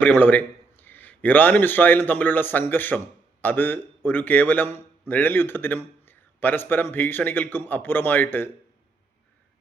പ്രിയമുള്ളവരെ ഇറാനും ഇസ്രായേലും തമ്മിലുള്ള സംഘർഷം അത് ഒരു കേവലം നിഴൽ യുദ്ധത്തിനും പരസ്പരം ഭീഷണികൾക്കും അപ്പുറമായിട്ട്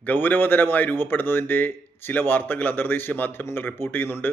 ഗൗരവതരമായി രൂപപ്പെടുന്നതിന്റെ ചില വാർത്തകൾ അന്തർദേശീയ മാധ്യമങ്ങൾ റിപ്പോർട്ട് ചെയ്യുന്നുണ്ട്.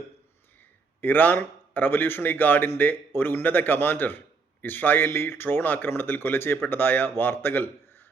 ഇറാൻ റവല്യൂഷണറി ഗാർഡിന്റെ ഒരു ഉന്നത കമാൻഡർ ഇസ്രായേലി ട്രോൺ ആക്രമണത്തിൽ കൊല ചെയ്യപ്പെട്ടതായ വാർത്തകൾ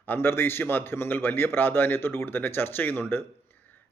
അന്തർദേശീയ മാധ്യമങ്ങൾ വലിയ പ്രാധാന്യത്തോടു കൂടി തന്നെ ചർച്ച ചെയ്യുന്നുണ്ട്.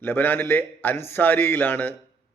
ലബനാനിലെ അൻസാരിയിലാണ്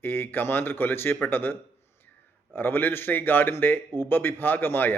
ഈ കമാൻഡർ കൊല ചെയ്യപ്പെട്ടത് റവല്യൂഷണറി ഗാർഡിന്റെ ഉപവിഭാഗമായ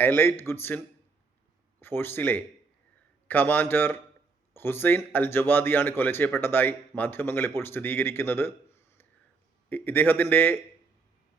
എലൈറ്റ് ഗുഡ്സിൻ ഫോഴ്സിലെ കമാൻഡർ ഹുസൈൻ അൽ ജവാദിയാണ് കൊല ചെയ്യപ്പെട്ടതായി മാധ്യമങ്ങൾ ഇപ്പോൾ സ്ഥിരീകരിക്കുന്നത്. ഇദ്ദേഹത്തിന്റെ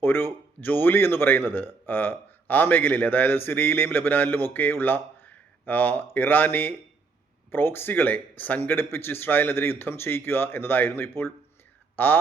ഒരു ജോലി എന്ന് പറയുന്നത് ആ, മേഖലയിൽ അതായത് സിറിയയിലെയും ലബനാനിലും ഒക്കെയുള്ള ഇറാനി പ്രോക്സികളെ സംഘടിപ്പിച്ച് ഇസ്രായേലിനെതിരെ യുദ്ധം ചെയ്യിക്കുക എന്നതായിരുന്നു ഇപ്പോൾ ആ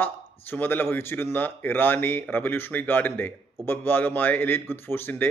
ചുമതല വഹിച്ചിരുന്ന ഇറാനി റവല്യൂഷണറി ഗാർഡിന്റെ ഉപവിഭാഗമായ എലീറ്റ് ഗുഡ് ഫോഴ്സിന്റെ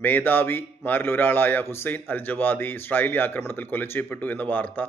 മേധാവിമാരിൽ ഒരാളായ ഹുസൈൻ അൽ ജവാദി ഇസ്രായേലി ആക്രമണത്തിൽ കൊല ചെയ്യപ്പെട്ടു എന്ന വാർത്ത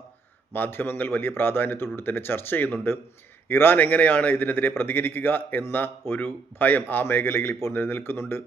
മാധ്യമങ്ങൾ വലിയ പ്രാധാന്യത്തോടുകൂടി തന്നെ ചർച്ച ചെയ്യുന്നുണ്ട്. ഇറാൻ എങ്ങനെയാണ് ഇതിനെതിരെ പ്രതികരിക്കുക എന്ന ഒരു ഭയം ആ മേഖലയിൽ ഇപ്പോൾ നിലനിൽക്കുന്നുണ്ട്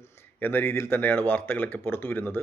എന്ന രീതിയിൽ തന്നെയാണ് വാർത്തകളൊക്കെ പുറത്തു വരുന്നത്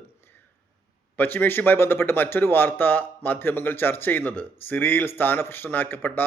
പശ്ചിമേഷ്യയുമായി ബന്ധപ്പെട്ട് മറ്റൊരു വാർത്ത മാധ്യമങ്ങൾ ചർച്ച ചെയ്യുന്നത്. സിറിയയിൽ സ്ഥാനഭ്രഷ്ടനാക്കപ്പെട്ട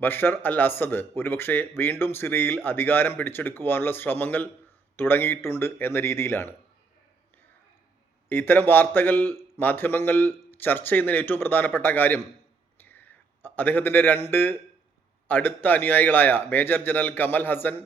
ബഷർ അൽ അസദ് ഒരുപക്ഷെ വീണ്ടും സിറിയയിൽ അധികാരം പിടിച്ചെടുക്കുവാനുള്ള ശ്രമങ്ങൾ തുടങ്ങിയിട്ടുണ്ട് എന്ന രീതിയിലാണ്. ഇത്തരം വാർത്തകൾ മാധ്യമങ്ങൾ ചർച്ച ചെയ്യുന്നതിന് ഏറ്റവും പ്രധാനപ്പെട്ട കാര്യം അദ്ദേഹത്തിന്റെ രണ്ട് അടുത്ത അനുയായികളായ major general Kamal Hassan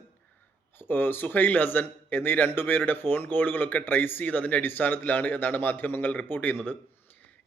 Suhail Hassan എന്നീ രണ്ടുപേരുടെ ഫോൺ കോളുകളൊക്കെ ട്രേസ് ചെയ്ത് അതിന്റെ അടിസ്ഥാനത്തിലാണ് എന്നാണ് മാധ്യമങ്ങൾ റിപ്പോർട്ട് ചെയ്യുന്നത്.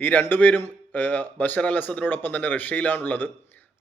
ഈ രണ്ടുപേരും ബഷർ അൽ അസദിനോടൊപ്പം തന്നെ റഷ്യയിലാണുള്ളത്.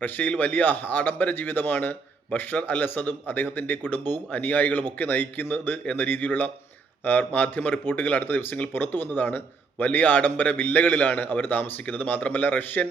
റഷ്യയിൽ വലിയ ആഡംബര ജീവിതമാണ് ബഷർ അൽ അസദും അദ്ദേഹത്തിന്റെ കുടുംബവും അനുയായികളും ഒക്കെ നയിക്കുന്നത് എന്ന രീതിയിലുള്ള മാധ്യമ റിപ്പോർട്ടുകൾ അടുത്ത ദിവസങ്ങളിൽ പുറത്തു വന്നതാണ്. വലിയ ആഡംബര വില്ലകളിലാണ് അവർ താമസിക്കുന്നത്. മാത്രമല്ല റഷ്യൻ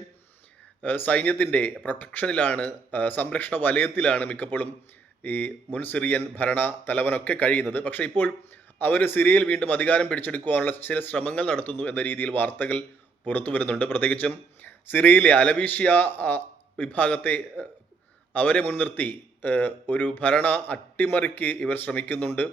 സൈന്യത്തിന്റെ പ്രൊട്ടക്ഷനിലാണ് സംരക്ഷണ വലയത്തിലാണ് മിക്കപ്പോഴും ഈ മുൻ സിറിയൻ ഭരണ തലവനൊക്കെ കഴിയുന്നത്. പക്ഷേ ഇപ്പോൾ അവർ സിറിയയിൽ വീണ്ടും അധികാരം പിടിച്ചെടുക്കുവാനുള്ള ചില ശ്രമങ്ങൾ നടത്തുന്നു എന്ന രീതിയിൽ വാർത്തകൾ പുറത്തു വരുന്നുണ്ട്. പ്രത്യേകിച്ചും സിറിയയിലെ അലവീഷ്യ വിഭാഗത്തെ അവരെ മുൻനിർത്തി ഒരു ഭരണ അട്ടിമറിക്ക് ഇവർ ശ്രമിക്കുന്നുണ്ട്.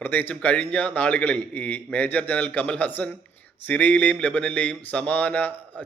പ്രത്യേകിച്ചും കഴിഞ്ഞ നാളുകളിൽ ഈ മേജർ ജനറൽ കമൽ ഹസൻ സിറിയയിലെയും ലബനിലെയും സമാന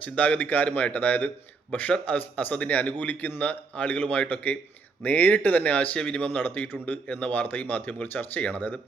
ചിന്താഗതിക്കാരുമായിട്ട് അതായത് ബഷർ അസ് അസദിനെ അനുകൂലിക്കുന്ന ആളുകളുമായിട്ടൊക്കെ നേരിട്ട് തന്നെ ആശയവിനിമയം നടത്തിയിട്ടുണ്ട് എന്ന വാർത്തയും മാധ്യമങ്ങൾ ചർച്ച ചെയ്യണം. അതായത്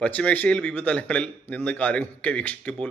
പശ്ചിമേഷ്യയിൽ വിവിധ തലങ്ങളിൽ നിന്ന് കാര്യങ്ങളൊക്കെ വീക്ഷിക്കുമ്പോൾ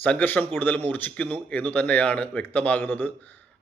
സംഘർഷം കൂടുതൽ മൂർച്ഛിക്കുന്നു എന്ന് തന്നെയാണ് വ്യക്തമാകുന്നത്.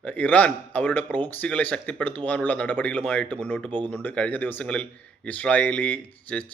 ഇറാൻ അവരുടെ പ്രോക്സികളെ ശക്തിപ്പെടുത്തുവാനുള്ള നടപടികളുമായിട്ട് മുന്നോട്ട് പോകുന്നുണ്ട്. കഴിഞ്ഞ ദിവസങ്ങളിൽ ഇസ്രായേലി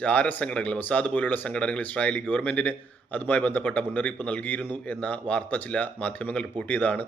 ചാര സംഘടനകൾ മൊസാദ് പോലുള്ള സംഘടനകൾ ഇസ്രായേലി ഗവൺമെന്റിന് അതുമായി ബന്ധപ്പെട്ട മുന്നറിയിപ്പ് നൽകിയിരുന്നു എന്ന വാർത്ത ചില മാധ്യമങ്ങൾ റിപ്പോർട്ട് ചെയ്തതാണ്.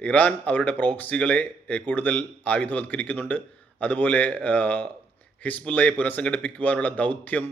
ഇറാൻ അവരുടെ പ്രോക്സികളെ കൂടുതൽ ആയുധവത്കരിക്കുന്നുണ്ട്. അതുപോലെ ഹിസ്ബുള്ളയെ പുനഃസംഘടിപ്പിക്കുവാനുള്ള ദൗത്യം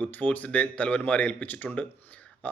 ഗുദ്ഫോഴ്സിന്റെ തലവന്മാരെ ഏൽപ്പിച്ചിട്ടുണ്ട്.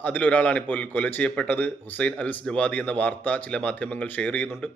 അതിലൊരാളാണ് ഇപ്പോൾ കൊല ചെയ്യപ്പെട്ടത്. ഹുസൈൻ അൽസ് ജവാദി എന്ന വാർത്ത ചില മാധ്യമങ്ങൾ ഷെയർ ചെയ്യുന്നുണ്ട്.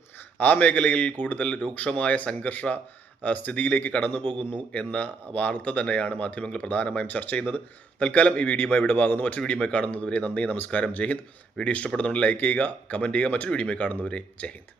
ആ മേഖലയിൽ കൂടുതൽ രൂക്ഷമായ സംഘർഷ സ്ഥിതിയിലേക്ക് കടന്നു പോകുന്നു എന്ന വാർത്ത തന്നെയാണ് മാധ്യമങ്ങൾ പ്രധാനമായും ചർച്ച ചെയ്യുന്നത്. തൽക്കാലം ഈ വീഡിയോയുമായി വിടവാകുന്നു മറ്റൊരു വീഡിയോയുമായി കാണുന്നതുവരെ നന്ദി നമസ്കാരം ജയ് ഹിന്ദ്. വീഡിയോ ഇഷ്ടപ്പെടുന്നുണ്ടെങ്കിൽ ലൈക്ക് ചെയ്യുക കമന്റ് ചെയ്യുക. മറ്റൊരു വീഡിയോയുമായി കാണുന്നവരെ ജയ് ഹിന്ദ്.